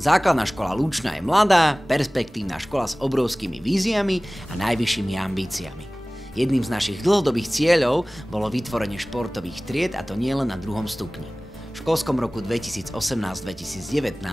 Základná škola Lučna je mladá, perspektívna škola s obrovskými víziami a najvyššími ambíciami. Jedným z našich dlhodobých cieľov bolo vytvorenie športových tried a to nielen na druhom stupni. V školskom roku 2018-2019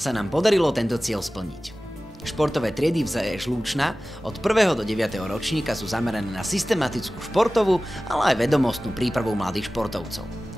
sa nám podarilo tento cieľ splniť. Športové triedy v ZE Žlúčna od 1. do 9. ročníka sú zamerané na systematickú športovú, ale aj vedomostnú prípravu mladých športovcov.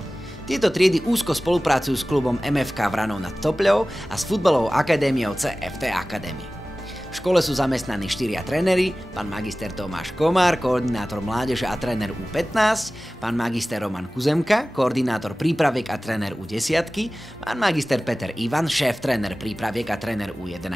Tieto triedy úzko spolupracujú s klubom MFK Vranov nad Topľou a s futbalovou akadémiou CFT Academy. V škole sú zamestnaní štyria tréneri, pán magister Tomáš Komár, koordinátor mládeže a tréner U15, pán magister Roman Kuzemka, koordinátor prípraviek a tréner U10, pán magister Peter Ivan, šéf tréner prípraviek a tréner U11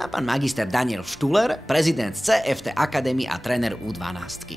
a pán magister Daniel Štuler, prezident CFT Academy a tréner U12.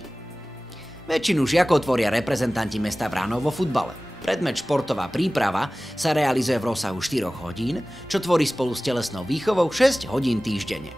Väčšinu žiakov tvoria reprezentanti mesta Vránov vo futbale. Predmet športová príprava sa realizuje v rozsahu 4 hodín, čo tvorí spolu s telesnou výchovou 6 hodín týždenne.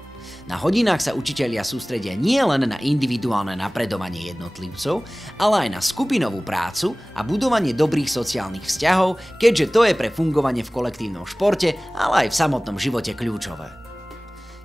Na hodinách sa učitelia sústredia nie len na individuálne napredovanie jednotlivcov, ale aj na skupinovú prácu a budovanie dobrých sociálnych vzťahov, keďže to je pre fungovanie v kolektívnom športe, ale aj v samotnom živote kľúčové.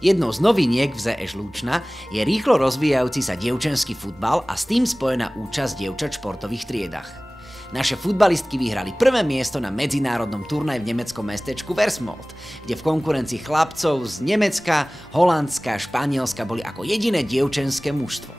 Jednou z noviniek v ZE Žlúčna je rýchlo rozvíjajúci sa dievčenský futbal a s tým spojená účasť dievčat v športových triedach. Naše futbalistky vyhrali prvé miesto na medzinárodnom turnaj v nemeckom mestečku Versmold, kde v konkurencii chlapcov z Nemecka, Holandska a Španielska boli ako jediné dievčenské mužstvo.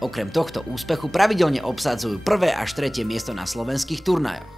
Okrem tohto úspechu pravidelne obsadzujú prvé až tretie miesto na slovenských turnajoch.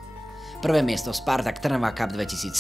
Prvé miesto Spartak Trnava Cup 2017,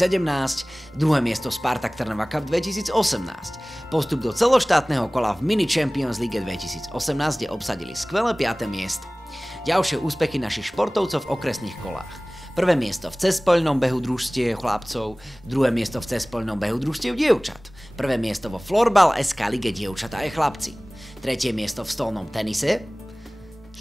druhé miesto Spartak Trnava Cup 2018. Postup do celoštátneho kola v Mini Champions League 2018, kde obsadili skvelé 5. miesto. Ďalšie úspechy našich športovcov v okresných kolách. Prvé miesto v cespoľnom behu družstiev chlapcov, druhé miesto v cespoľnom behu družstiev dievčat, prvé miesto vo Florbal SK Lige dievčat aj chlapci, tretie miesto v stolnom tenise,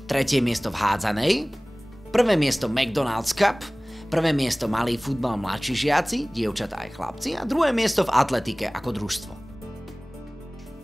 tretie miesto v hádzanej, prvé miesto McDonald's Cup, prvé miesto malý futbal mladší žiaci, dievčatá aj chlapci a druhé miesto v atletike ako družstvo.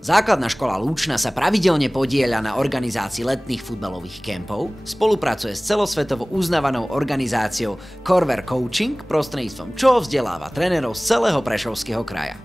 Základná škola Lúčna sa pravidelne podieľa na organizácii letných futbalových kempov, spolupracuje s celosvetovo uznávanou organizáciou Corver Coaching, prostredníctvom čo vzdeláva trénerov z celého Prešovského kraja.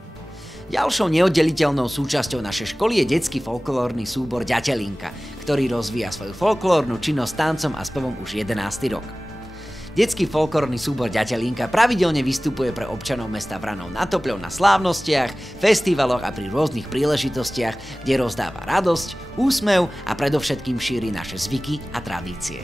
Ďalšou neoddeliteľnou súčasťou našej školy je detský folklórny súbor Ďatelinka, ktorý rozvíja svoju folklórnu činnosť tancom a spevom už 11. rok. Detský folklórny súbor Ďatelinka pravidelne vystupuje pre občanov mesta Vranov na Topľov na slávnostiach, festivaloch a pri rôznych príležitostiach, kde rozdáva radosť, úsmev a predovšetkým šíri naše zvyky a tradície.